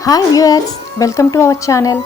Hi viewers welcome to our channel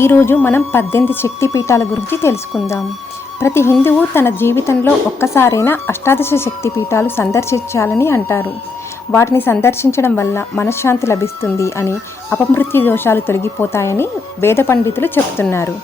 ఈరోజు మనం పద్దెనిమిది శక్తి పీఠాల గురించి తెలుసుకుందాం. ప్రతి హిందువు తన జీవితంలో ఒక్కసారైనా అష్టాదశ శక్తి పీఠాలు సందర్శించాలని అంటారు. వాటిని సందర్శించడం వల్ల మనశ్శాంతి లభిస్తుంది అని అపమృత్యు దోషాలు తొలగిపోతాయని వేద పండితులు చెబుతున్నారు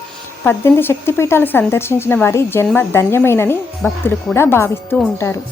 పద్దెనిమిది శక్తి పీఠాలు సందర్శించిన వారి జన్మ ధన్యమైనని భక్తులు కూడా భావిస్తూ ఉంటారు.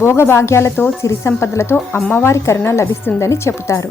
భోగభాగ్యాలతో సిరి సంపదలతో అమ్మవారి కరుణ లభిస్తుందని చెబుతారు.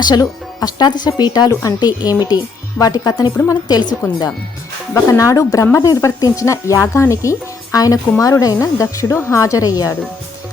అసలు అష్టాదశ పీఠాలు అంటే ఏమిటి? వాటి కథను ఇప్పుడు మనం తెలుసుకుందాం. ఒకనాడు బ్రహ్మ నిర్వర్తించిన యాగానికి ఆయన కుమారుడైన దక్షుడు హాజరయ్యాడు.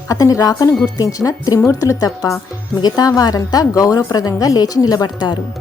అతని రాకను గుర్తించిన త్రిమూర్తులు తప్ప మిగతా వారంతా గౌరవప్రదంగా లేచి నిలబడతారు.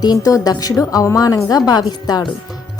దీంతో దక్షుడు అవమానంగా భావిస్తాడు.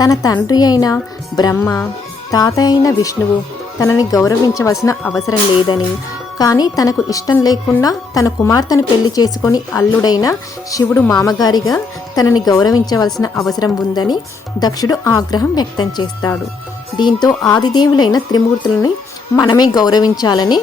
తన తండ్రి అయిన బ్రహ్మ తాత అయిన విష్ణువు తనని గౌరవించవలసిన అవసరం లేదని కానీ తనకు ఇష్టం లేకుండా తన కుమార్తెను పెళ్ళి చేసుకొని అల్లుడైన శివుడు మామగారిగా తనని గౌరవించవలసిన అవసరం ఉందని దక్షుడు ఆగ్రహం వ్యక్తం చేస్తాడు. దీంతో ఆదిదేవులైన త్రిమూర్తులని మనమే గౌరవించాలని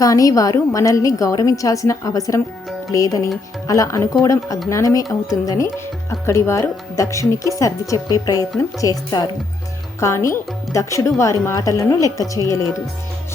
కానీ వారు మనల్ని గౌరవించాల్సిన అవసరం లేదని అలా అనుకోవడం అజ్ఞానమే అవుతుందని అక్కడి వారు దక్షునికి సర్ది చెప్పే ప్రయత్నం చేస్తారు. కానీ దక్షుడు వారి మాటలను లెక్క చేయలేదు.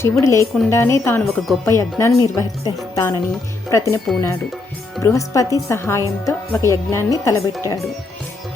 శివుడు లేకుండానే తాను ఒక గొప్ప యజ్ఞాన్ని నిర్వహిస్తానని ప్రతిన పూనాడు. బృహస్పతి సహాయంతో ఒక యజ్ఞాన్ని తలబెట్టాడు.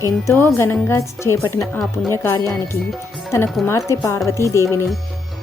ఎంతో ఘనంగా చేపట్టిన ఆ పుణ్యకార్యానికి తన కుమార్తె పార్వతీదేవిని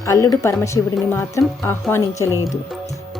అల్లుడు పరమశివుడిని మాత్రం ఆహ్వానించలేదు.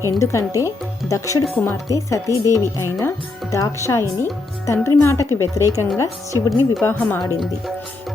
ఎందుకంటే దక్షుడు కుమార్తె సతీదేవి అయిన దాక్షాయని తండ్రి మాటకి వ్యతిరేకంగా శివుడిని వివాహమాడింది.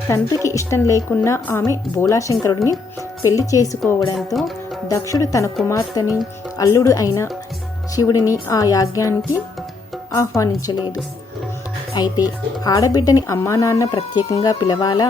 తండ్రికి ఇష్టం లేకున్నా ఆమె బోలాశంకరుడిని పెళ్ళి చేసుకోవడంతో దక్షుడు తన కుమార్తెని అల్లుడు అయిన శివుడిని ఆ యాజ్ఞానికి ఆహ్వానించలేదు. అయితే ఆడబిడ్డని అమ్మా నాన్న ప్రత్యేకంగా పిలవాలా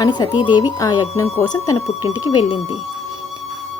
అని సతీదేవి ఆ యజ్ఞం కోసం తన పుట్టింటికి వెళ్ళింది.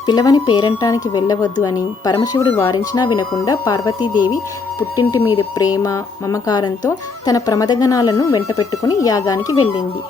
పిలవని పేరంటానికి వెళ్ళవద్దు అని పరమశివుడు వారించినా వినకుండా పార్వతీదేవి పుట్టింటి మీద ప్రేమ మమకారంతో తన ప్రమదగణాలను వెంట పెట్టుకుని యాగానికి వెళ్ళింది.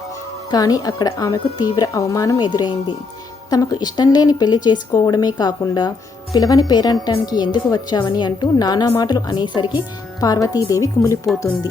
కానీ అక్కడ ఆమెకు తీవ్ర అవమానం ఎదురైంది. తమకు ఇష్టం లేని పెళ్ళి చేసుకోవడమే కాకుండా పిలవని పేరంటానికి ఎందుకు వచ్చావని అంటూ నానా మాటలు అనేసరికి పార్వతీదేవి కుమిలిపోతుంది.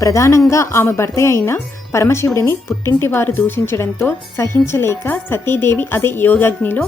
ప్రధానంగా ఆమె భర్త అయిన పరమశివుడిని పుట్టింటి వారు దూషించడంతో సహించలేక సతీదేవి అదే యోగాగ్నిలో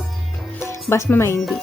భస్మమైంది.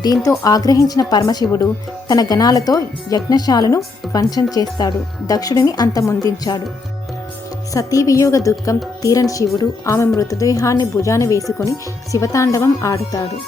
దీంతో ఆగ్రహించిన పరమశివుడు తన గణాలతో యజ్ఞశాలను ధ్వంసం చేస్తాడు దక్షుడిని అంతమొందించాడు. సతీవియోగ దుఃఖం తీరని శివుడు ఆమె మృతదేహాన్ని భుజాన వేసుకొని శివతాండవం ఆడుతాడు.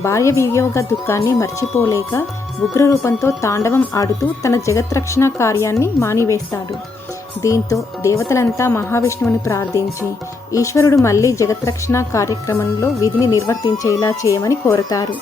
భార్య వియోగ దుఃఖాన్ని మర్చిపోలేక ఉగ్రరూపంతో తాండవం ఆడుతూ తన జగత్రక్షణ కార్యాన్ని మానివేస్తాడు. దీంతో దేవతలంతా మహావిష్ణువుని ప్రార్థించి ఈశ్వరుడు మళ్ళీ జగత్రక్షణ కార్యక్రమంలో విధిని నిర్వర్తించేలా చేయమని కోరతారు.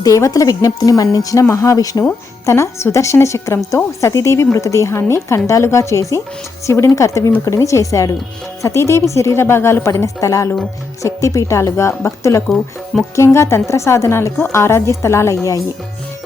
దేవతల విజ్ఞప్తిని మన్నించిన మహావిష్ణువు తన సుదర్శన చక్రంతో సతీదేవి మృతదేహాన్ని ఖండాలుగా చేసి శివుడిని కర్తవిముఖుడిని చేశాడు. సతీదేవి శరీర భాగాలు పడిన స్థలాలు శక్తిపీఠాలుగా భక్తులకు ముఖ్యంగా తంత్ర సాధనాలకు ఆరాధ్య స్థలాలయ్యాయి.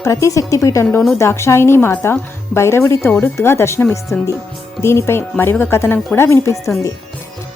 ప్రతి శక్తిపీఠంలోనూ దాక్షాయిని మాత భైరవుడి తోడుగా దర్శనమిస్తుంది. దీనిపై మరి ఒక కథనం కూడా వినిపిస్తుంది.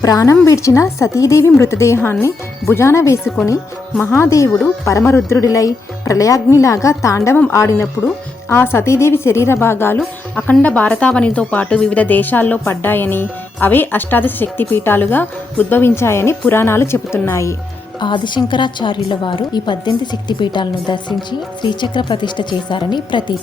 ప్రాణం విడిచిన సతీదేవి మృతదేహాన్ని భుజాన వేసుకొని మహాదేవుడు పరమరుద్రుడిలై ప్రళయాగ్నిలాగా తాండవం ఆడినప్పుడు ఆ సతీదేవి శరీర భాగాలు అఖండ భారతావనితో పాటు వివిధ దేశాల్లో పడ్డాయని అవే అష్టాదశ శక్తిపీఠాలుగా ఉద్భవించాయని పురాణాలు చెబుతున్నాయి. ఆదిశంకరాచార్యుల వారు ఈ పద్దెనిమిది శక్తిపీఠాలను దర్శించి శ్రీచక్ర ప్రతిష్ఠ చేశారని ప్రతి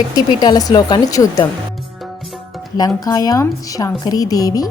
శక్తిపీఠాల శ్లోకాన్ని చూద్దాం. లంకాయాం శాంకరీదేవి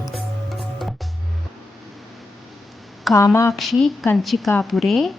కామాక్షి కంచికాపురే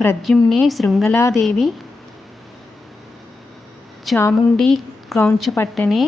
ప్రద్యుమ్నే శృంగలాదేవి చాముండి క్రౌంచపట్టనే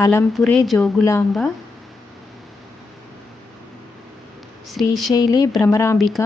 అలంపురే జోగులాంబ శ్రీశైలే భ్రమరాంబిక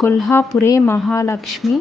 కొల్హాపురే మహాలక్ష్మి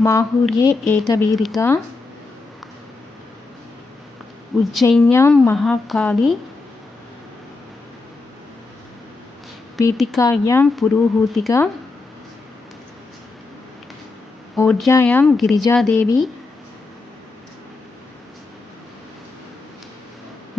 మాహూర్యే ఏకవీరిక ఉజ్జయిన్యాం మహాకాళి పీఠికాయాం పురోహూతిక ఓడ్యాయాం గిరిజాదేవి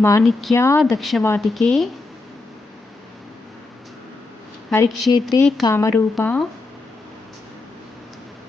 మాణిక్యా దక్షవాటికే హరిక్షేత్రే కామరూప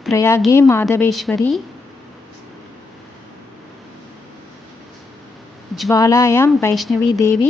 ప్రయాగే మాధవేశ్వరి జ్వాలాయాం వైష్ణవీదేవి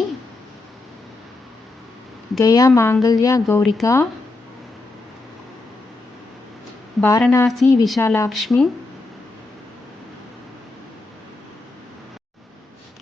గయా మాంగళ్య గౌరిక వారణాసి విశాలాక్ష్మి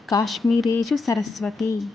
కాశ్మీరేషు సరస్వతి.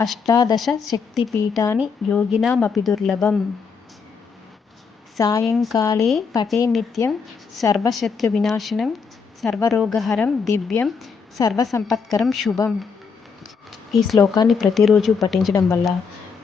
అష్టాదశ శక్తిపీఠాని యోగినామపి దుర్లభం. సాయంకాలే పటే నిత్యం సర్వశత్రువినాశనం. సర్వరోగహరం దివ్యం సర్వసంపత్కరం శుభం. ఈ శ్లోకాన్ని ప్రతిరోజు పఠించడం వల్ల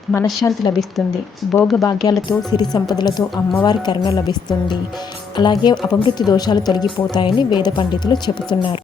మనశ్శాంతి లభిస్తుంది. భోగభాగ్యాలతో సిరి సంపదలతో అమ్మవారి కరుణ లభిస్తుంది. అలాగే అపమృతి దోషాలు తొలగిపోతాయని వేద పండితులు చెబుతున్నారు.